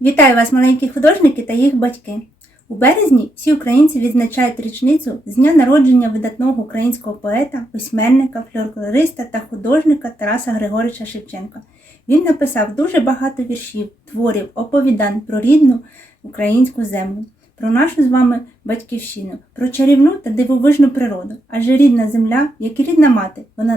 Вітаю вас, маленькі художники та їх батьки. У березні всі українці відзначають річницю з дня народження видатного українського поета, письменника, фольклориста та художника Тараса Григорича Шевченка. Він написав дуже багато віршів, творів, оповідань про рідну українську землю, про нашу з вами батьківщину, про чарівну та дивовижну природу. Адже рідна земля, як і рідна мати, вона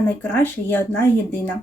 найкраща є одна єдина.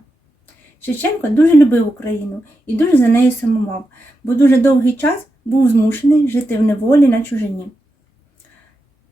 Шевченко дуже любив Україну і дуже за нею сумував, бо дуже довгий час був змушений жити в неволі на чужині.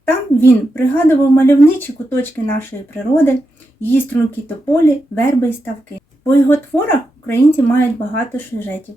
Там він пригадував мальовничі куточки нашої природи, її струнки тополі, верби і ставки. По його творах українці мають багато сюжетів.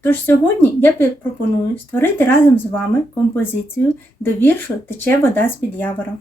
Тож сьогодні я пропоную створити разом з вами композицію до віршу Тече вода з-під явора.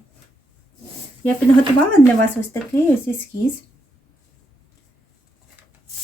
Я підготувала для вас ось такий ось ескіз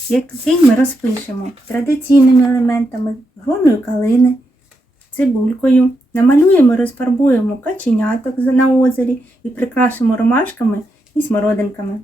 який ми розпишемо традиційними елементами, гроною калини, цибулькою, намалюємо, розфарбуємо каченяток на озері і прикрашимо ромашками і смородинками.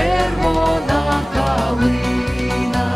Червона калина,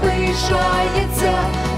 пишається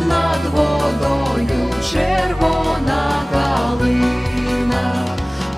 над водою. Червона калина,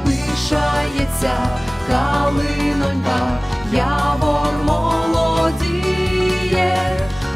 пишається калинонька, явор молодіє,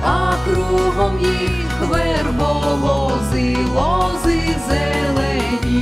а кругом їх верболози, лози зеленіють,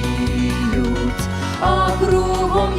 а кругом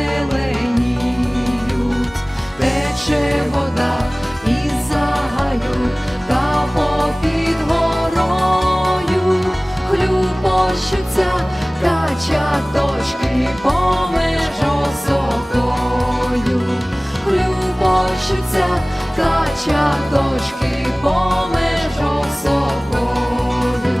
качаточки помеж соколю,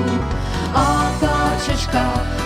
а качечка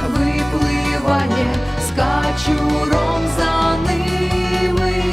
випливає з качуром за ними,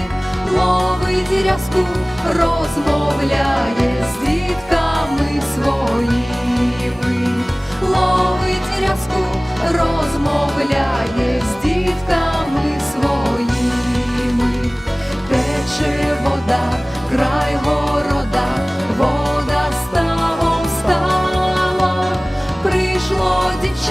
ловить рязку, розмовляє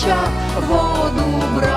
дівча, воду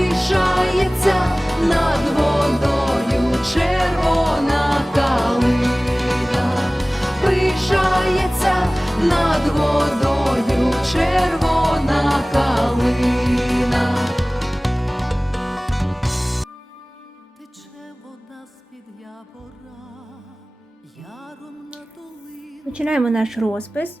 Починаємо наш розпис.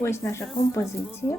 Ось наша композиція.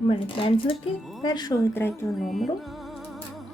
У мене пензлики першого і третього номеру.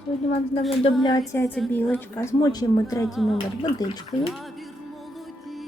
Сьогодні вам знадобляться ця білочка. Змочуємо третій номер водичкою.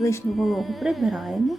Лишню вологу прибираємо.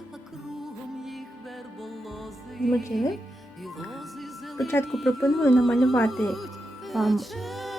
Змочили. Спочатку пропоную намалювати вам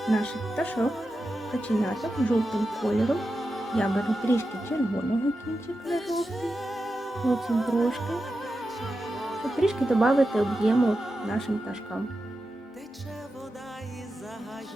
наших пташок, каченяток жовтим кольором. Я беру трішки червоного кінчика на жовтий, потім трошки, щоб трішки додати об'єму нашим пташкам. Тече вода із загаю,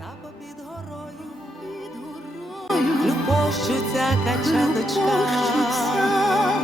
та попід горою, під горою. Любощуться качаточка,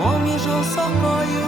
поміж осокою,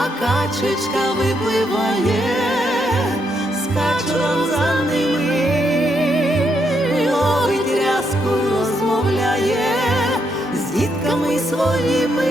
а качечка випливає, з качуром за ними, зітками своїми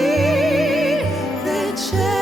тече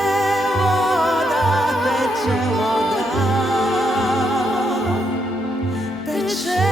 вода, тече вода, тече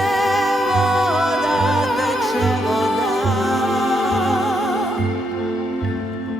вода, тече вода,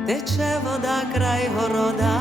тече вода край города,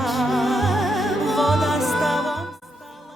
вода ставом.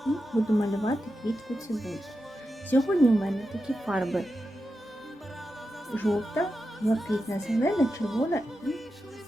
І буду малювати квітку цибульку. Сьогодні у мене такі фарби жовта, блакитна, зелена, червона і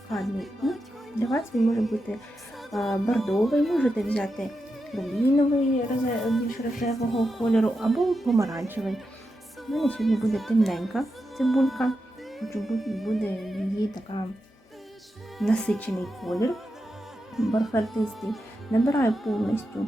кадмій. І для вас він може бути е, бордовий, можете взяти рубіновий більш рожевого кольору або помаранчевий. У мене сьогодні буде темненька цибулька, буде її така насичений колір, бархатистий. Набираю повністю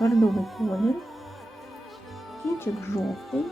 бордовий колір, кінчик жовтий.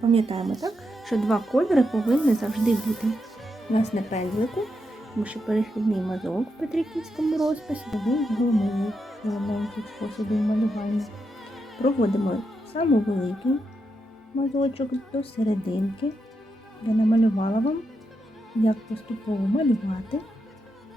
Пам'ятаємо так, що два кольори повинні завжди бути у нас на пензлику, тому що перехідний мазок в Петриківському розписі був головний елементів способу малювання. Проводимо саму великий мазочок до серединки. Я намалювала вам, як поступово малювати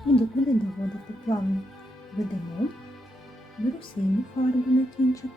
і докуди доводити плавно ведемо. Беру синю фарбу на кінчик.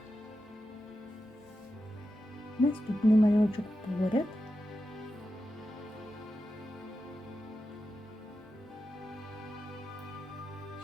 Наступний малючок поряд.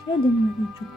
Ще один малючок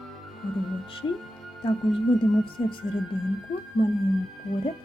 коротший. Також зводимо все всерединку, малюємо поряд.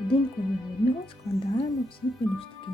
Один коло одного складаємо всі пелюстки.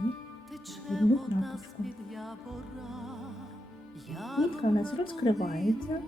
Одну крапочку. Нитка у нас розкривається.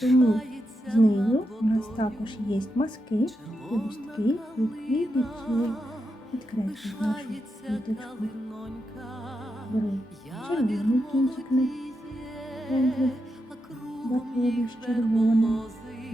Тому знизу у нас також є маски, пелюстки, які підкреслюють нашу квіточку. Беру червоний кінчик на пензлик, бордовий з червоним,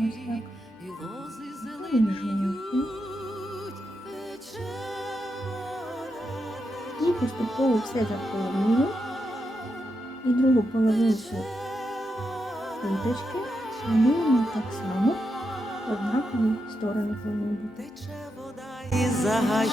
ось так. І жовтий. І поступово все заповнюю. І другу половинку квіточки малюємо так само. Однакові сторони повинні. Тече вода із загаю,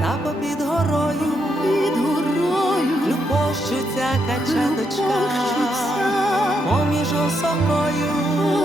та попід горою, Під горою любощуться качаточка, поміж осокою,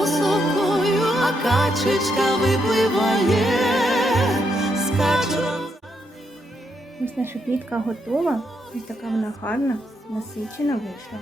осокою, а качечка випливає, скаче. Ось наша квітка готова. Ось така вона гарна, насичена вийшла.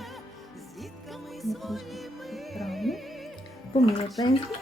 Помили пензлик.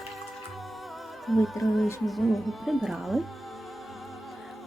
Витрали лишню прибрали.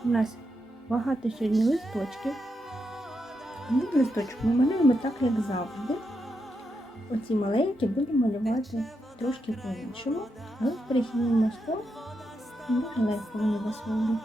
У нас багато сьогодні листочків. Один листочок ми малюємо так, як завжди. Оці маленькі будемо малювати трошки по-іншому, але з перехідним мостом дуже легко вони вийдуть.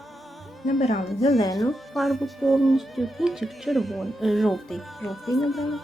Набирали зелену фарбу повністю, кінчик червоний, е, жовтий, жовтий набрали.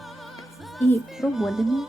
І проводимо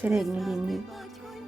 середню лінію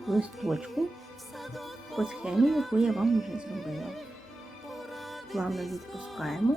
листочку по схемі, яку я вам вже зробила. Плавно відпускаємо.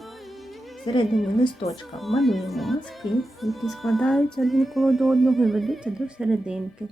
Всередині листочка малюємо маски, які складаються один коло до одного і ведуться до серединки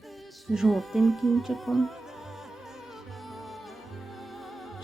жовтим кінчиком.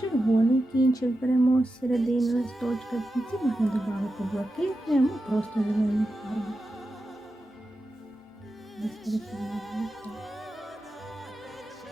Червоний кінчик беремо з середини листочка. В кінці можна додати блакитний або просто зелену фарбу. Без.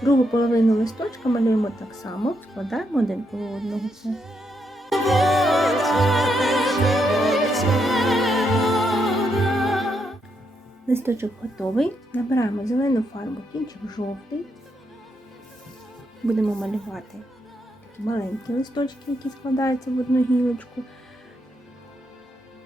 Другу половину листочка малюємо так само, складаємо один коло одного. Листочок готовий. Набираємо зелену фарбу, кінчик жовтий. Будемо малювати маленькі листочки, які складаються в одну гілочку.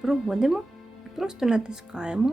Проводимо і просто натискаємо.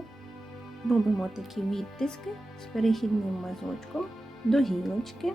Робимо такі відтиски з перехідним мазочком до гілочки.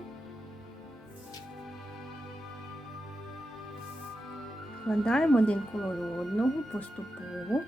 Складаємо один коло одного поступово.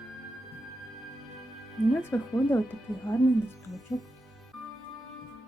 У нас виходить отакий гарний листочок.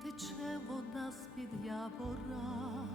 тече вода з-під ябора,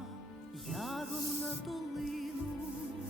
яром на долину.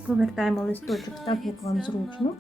Повертаємо листочок так, як вам зручно,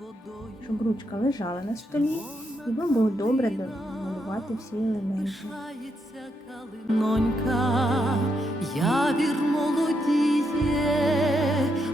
щоб ручка лежала на столі, і вам було добре домалювати всі елементи. Калинонька, явір молодіє,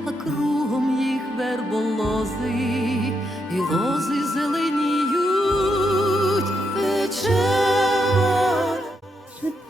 а кругом їх верболози, і лози зеленіють, тече.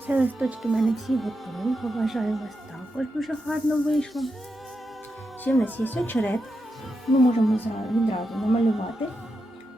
Це листочки в мене всі готові. Поважаю вас також дуже гарно вийшло. Ще в нас є очерет. Ми можемо відразу намалювати,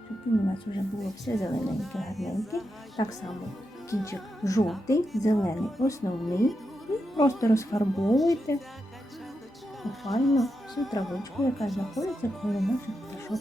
щоб у нас вже було все зелененьке, гарненьке. Так само кінчик жовтий, зелений, основний. І просто розфарбовуєте файно всю травичку, яка знаходиться коло наших пташок.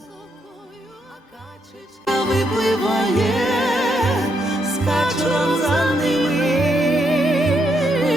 випливає, скаче за ними,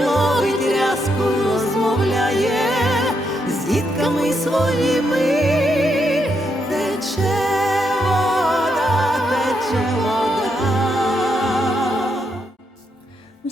ловить рязку, розмовляє з дітками своїми,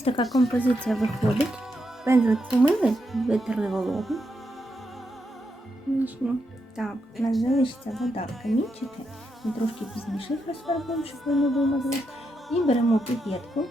така композиція виходить. Пензлик помили, витерли вологу. Так, у нас залишиться вода в камінчики. Ми трошки пізніше їх розфарбуємо, щоб вони вимазали. І беремо піпетку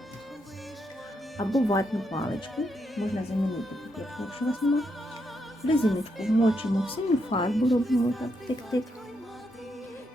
або ватну паличку. Можна замінити піпетку, якщо у вас немає. Резиночку вмочимо в синю фарбу, робимо так тик-тик.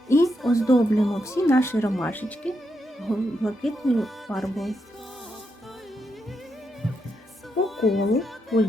І оздоблюємо всі наші ромашечки блакитною фарбою колу, по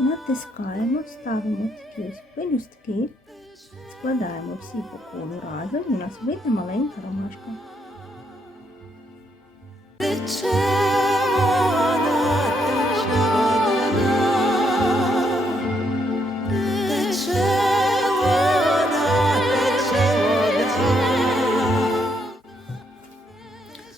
натискаємо, ставимо такі ось пелюстки, складаємо всі по колу разом, і у нас вийде маленька ромашка.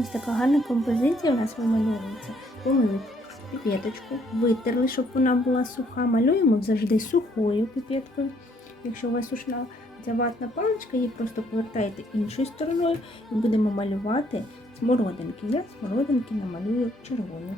Ось така гарна композиція у нас вимальовується. Піпеточку, витерли, щоб вона була суха. Малюємо завжди сухою піпеткою. Якщо у вас сушна ця ватна паличка, її просто повертаєте іншою стороною і будемо малювати смородинки. Я смородинки намалюю червоні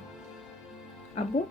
або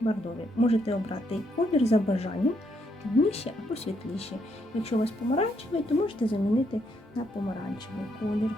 бордові. Можете обрати колір за бажанням, темніші або світліші. Якщо у вас помаранчевий, то можете замінити на помаранчевий колір.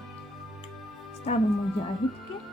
Ставимо ягідки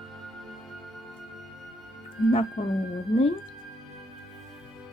на колодний,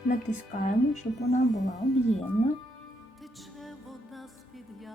натискаємо, щоб вона була об'ємна.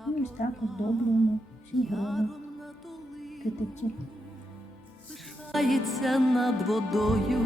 І ось так оздоблюємо яром китиці. Пишається над водою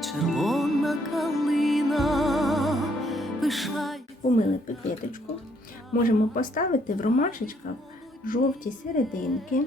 червона калина, пишає Помили пипеточку. Можемо поставити в ромашечках жовті серединки.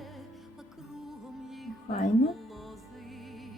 Файно.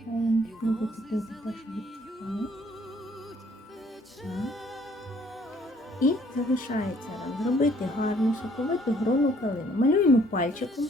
Лози. Файно. Не зацепити те, що відчіпає. Так. І залишається нам зробити гарну соковиту грону калину. Малюємо пальчиком,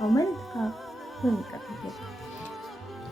а в мене така велика піпетка.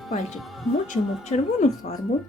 Пальчик мочимо в червону фарбу,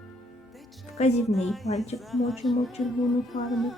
вказівний пальчик мочимо в червону фарбу.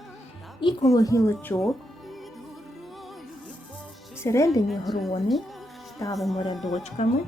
І коло гілочок всередині грони ставимо рядочками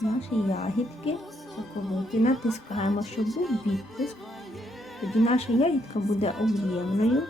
наші ягідки соковиті, натискаємо, щоб був відтиск. Тоді наша ягідка буде об'ємною,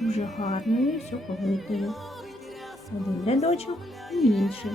дуже гарною, соковитою. Один рядочок і інший.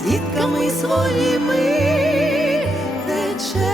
Дітками своїми тече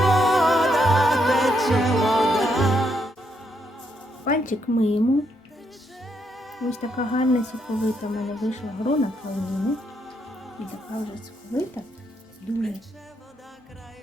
вода, тече вода. Пальчик миємо. Ось така гарна соковита в мене вийшла грона калини. І така вже соковита, дуже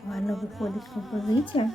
гарно виходить композиція.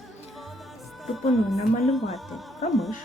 Пропоную намалювати камиш.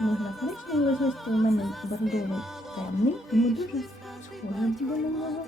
Можна коричневий звести, у мене бордовий темний, тому дуже схоже буде на нього.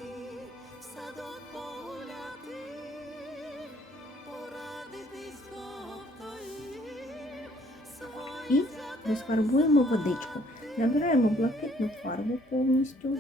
І розфарбуємо водичку. Набираємо блакитну фарбу повністю.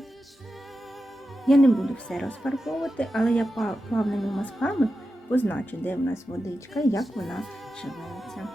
Я не буду все розфарбовувати, але я плавними мазками позначу, де в нас водичка і як вона шивається.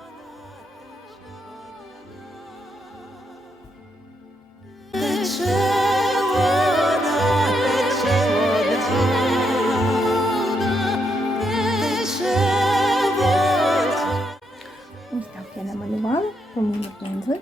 Ось так я намалювала, поміну пензлик.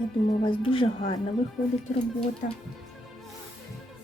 Я думаю, у вас дуже гарно виходить робота.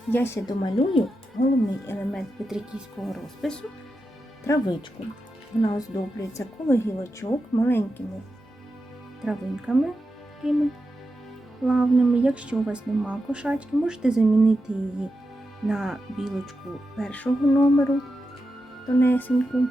Я ще домалюю головний елемент петриківського розпису травичку. Вона оздоблюється коло гілочок маленькими травинками такими плавними. Якщо у вас нема кошачки, можете замінити її на білочку першого номеру тонесеньку.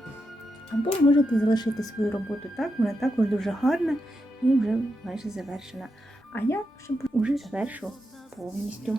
Або можете залишити свою роботу так, вона також дуже гарна і вже майже завершена. А я щоб вже завершу повністю.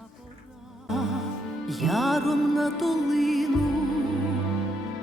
Яром на долину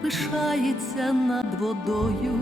пишається над водою,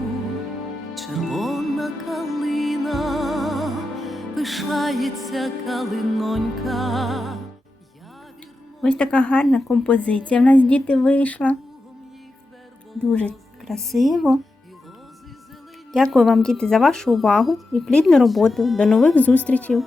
червона калина, пишається калинонька. Ось така гарна композиція в нас діти вийшла. Дуже красиво. Дякую вам, діти, за вашу увагу і плідну роботу. До нових зустрічей!